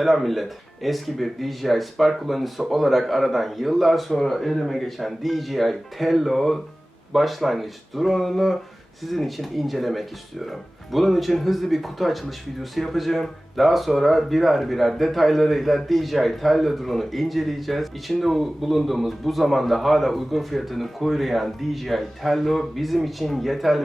Selam millet. Eski bir DJI Spark kullanıcısı olarak aradan yıllar sonra elime geçen DJI Tello başlangıç drone'unu sizin için incelemek istiyorum. Bunun için hızlı bir kutu açılış videosu yapacağım. Daha sonra birer birer detaylarıyla DJI Tello drone'u inceleyeceğiz. İçinde bulunduğumuz bu zamanda hala uygun fiyatını koruyan DJI Tello bizim için yeterli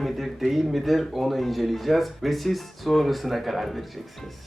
midir değil midir onu inceleyeceğiz. Ve siz sonrasına karar vereceksiniz.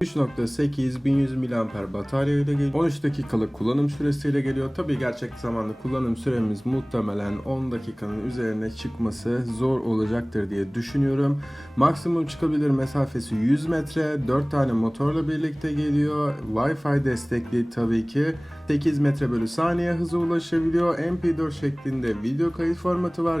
3.8 1100 mAh batarya ile geliyor. 13 dakikalık kullanım süresiyle geliyor. Tabi gerçek zamanlı kullanım süremiz muhtemelen 10 dakikanın üzerine çıkması zor olacaktır diye düşünüyorum. Maksimum çıkabilir mesafesi 100 metre. 4 tane motorla birlikte geliyor. Wi-Fi destekli tabii ki. 8 metre bölü saniye hıza ulaşabiliyor. MP4 şeklinde video kayıt formatı var.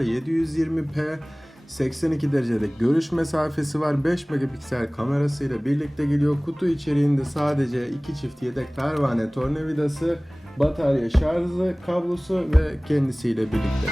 720p 82 derecelik görüş mesafesi var. 5 megapiksel kamerasıyla birlikte geliyor. Kutu içeriğinde sadece iki çift yedek pervane tornavidası, batarya şarjı kablosu ve kendisiyle birlikte.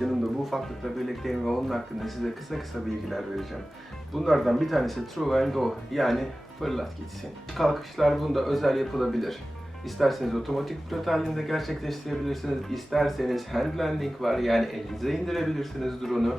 Yanımda bu ufaklıkla birlikteyim ve onun hakkında size kısa kısa bilgiler vereceğim. Bunlardan bir tanesi True and Go yani fırlat gitsin. Kalkışlar bunda özel yapılabilir. İsterseniz otomatik pilot halinde gerçekleştirebilirsiniz. İsterseniz hand landing var yani elinize indirebilirsiniz drone'u.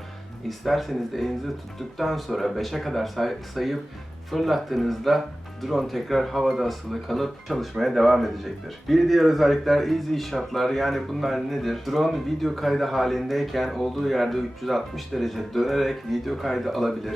İsterseniz de elinize tuttuktan sonra 5'e kadar say- sayıp fırlattığınızda drone tekrar havada asılı kalıp çalışmaya devam edecektir. Bir diğer özellikler easy shotlar yani bunlar nedir? Drone video kaydı halindeyken olduğu yerde 360 derece dönerek video kaydı alabilir.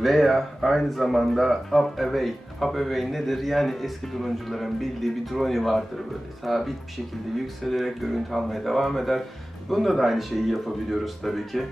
Veya aynı zamanda up away. Up away nedir? Yani eski droncuların bildiği bir drone vardır böyle sabit bir şekilde yükselerek görüntü almaya devam eder. Bunda da aynı şeyi yapabiliyoruz tabii ki.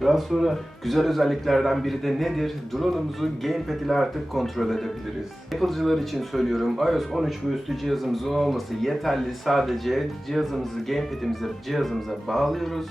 Daha sonra güzel özelliklerden biri de nedir? Drone'umuzu gamepad ile artık kontrol edebiliriz. Apple'cılar için söylüyorum iOS 13 ve üstü cihazımızın olması yeterli. Sadece cihazımızı gamepad'imize cihazımıza bağlıyoruz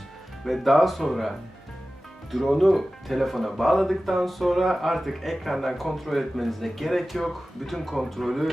ve daha sonra drone'u telefona bağladıktan sonra artık ekrandan kontrol etmenize gerek yok. Bütün kontrolü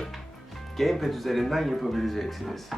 gamepad üzerinden yapabileceksiniz.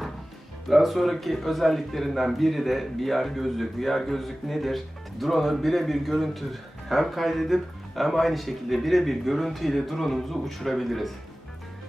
Daha sonraki özelliklerinden biri de VR gözlük. VR gözlük nedir? Drone'u birebir görüntü hem kaydedip hem aynı şekilde birebir görüntüyle drone'umuzu uçurabiliriz.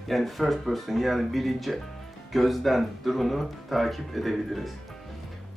Yani first person yani birinci gözden drone'u takip edebiliriz.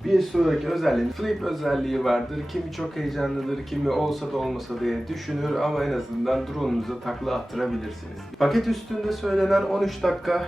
Bir sonraki özelliğin flip özelliği vardır. Kimi çok heyecanlıdır, kimi olsa da olmasa diye düşünür ama en azından drone'unuza takla attırabilirsiniz. Paket üstünde söylenen 13 dakika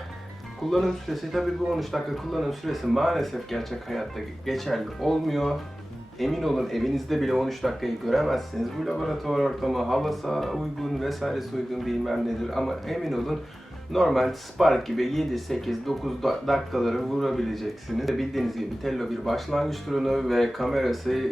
kullanım süresi, tabii bu 13 dakika kullanım süresi maalesef gerçek hayatta geçerli olmuyor. Emin olun evinizde bile 13 dakikayı göremezsiniz. Bu laboratuvar ortamı, havası uygun vesairesi uygun bilmem nedir ama emin olun normal Spark gibi 7, 8, 9 da- dakikaları vurabileceksiniz. Bildiğiniz gibi Tello bir başlangıç drone'u ve kamerası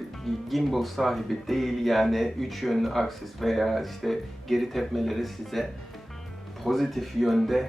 gimbal sahibi değil yani 3 yönlü aksis veya işte geri tepmeleri size pozitif yönde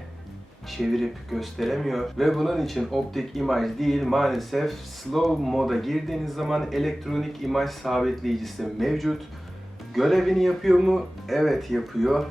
çevirip gösteremiyor ve bunun için optik imaj değil maalesef slow moda girdiğiniz zaman elektronik imaj sabitleyicisi mevcut. Görevini yapıyor mu? Evet yapıyor.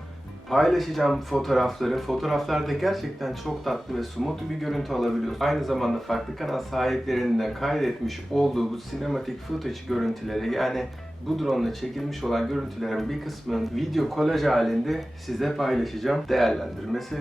Paylaşacağım fotoğrafları. Fotoğraflarda gerçekten çok tatlı ve smooth bir görüntü alabiliyorsunuz. Aynı zamanda farklı kanal sahiplerinin de kaydetmiş olduğu bu sinematik footage görüntüleri yani bu drone ile çekilmiş olan görüntülerin bir kısmını video kolaj halinde size paylaşacağım. Değerlendirmesi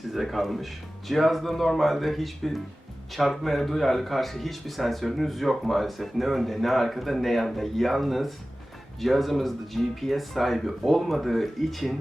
size kalmış. Cihazda normalde hiçbir çarpmaya duyarlı karşı hiçbir sensörünüz yok maalesef. Ne önde, ne arkada, ne yanda. Yalnız cihazımızda GPS sahibi olmadığı için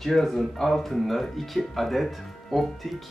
cihazın altında iki adet optik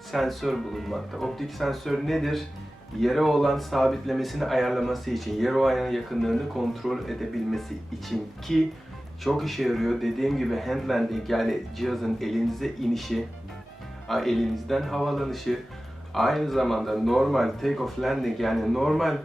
sensör bulunmakta. Optik sensör nedir? Yere olan sabitlemesini ayarlaması için, yer o ayağın yakınlığını kontrol edebilmesi için ki çok işe yarıyor. Dediğim gibi hand landing yani cihazın elinize inişi, elinizden havalanışı, aynı zamanda normal take off landing yani normal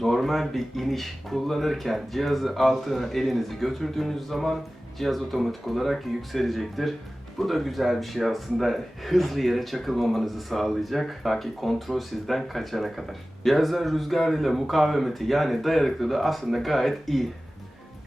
normal bir iniş kullanırken cihazı altına elinizi götürdüğünüz zaman cihaz otomatik olarak yükselecektir. Bu da güzel bir şey aslında. Hızlı yere çakılmamanızı sağlayacak. Ta ki kontrol sizden kaçana kadar. Cihazın rüzgar ile mukavemeti yani dayanıklılığı aslında gayet iyi.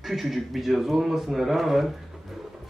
Küçücük bir cihaz olmasına rağmen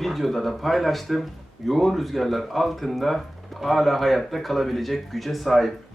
videoda da paylaştım. Yoğun rüzgarlar altında hala hayatta kalabilecek güce sahip.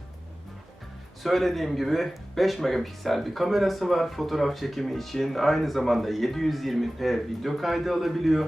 Söylediğim gibi 5 megapiksel bir kamerası var fotoğraf çekimi için. Aynı zamanda 720p video kaydı alabiliyor.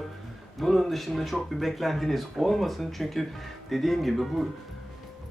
Bunun dışında çok bir beklentiniz olmasın çünkü dediğim gibi bu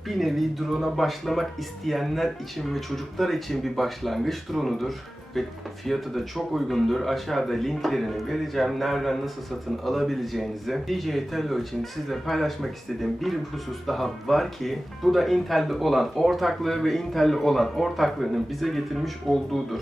bir nevi drone'a başlamak isteyenler için ve çocuklar için bir başlangıç drone'udur. Ve fiyatı da çok uygundur. Aşağıda linklerini vereceğim. Nereden nasıl satın alabileceğinizi. DJI Tello için sizle paylaşmak istediğim bir husus daha var ki bu da Intel'de olan ortaklığı ve Intel'de olan ortaklığının bize getirmiş olduğudur.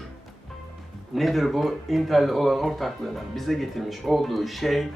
Nedir bu? Intel'de olan ortaklığının bize getirmiş olduğu şey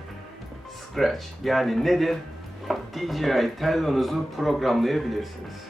Scratch. Yani nedir? DJI Tello'nuzu programlayabilirsiniz.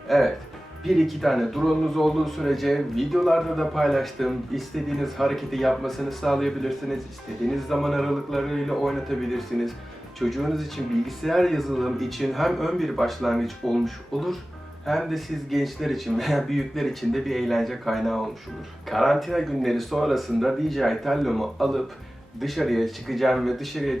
Evet, bir iki tane drone'unuz olduğu sürece videolarda da paylaştığım istediğiniz hareketi yapmasını sağlayabilirsiniz. İstediğiniz zaman aralıklarıyla oynatabilirsiniz. Çocuğunuz için bilgisayar yazılım için hem ön bir başlangıç olmuş olur hem de siz gençler için veya büyükler için de bir eğlence kaynağı olmuş olur. Karantina günleri sonrasında DJI Tello'mu alıp dışarıya çıkacağım ve dışarıya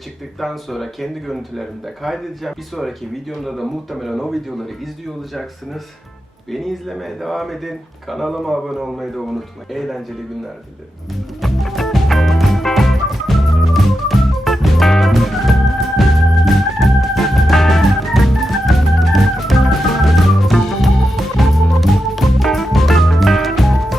çıktıktan sonra kendi görüntülerimi de kaydedeceğim. Bir sonraki videomda da muhtemelen o videoları izliyor olacaksınız. Beni izlemeye devam edin. Kanalıma abone olmayı da unutmayın. Eğlenceli günler dilerim.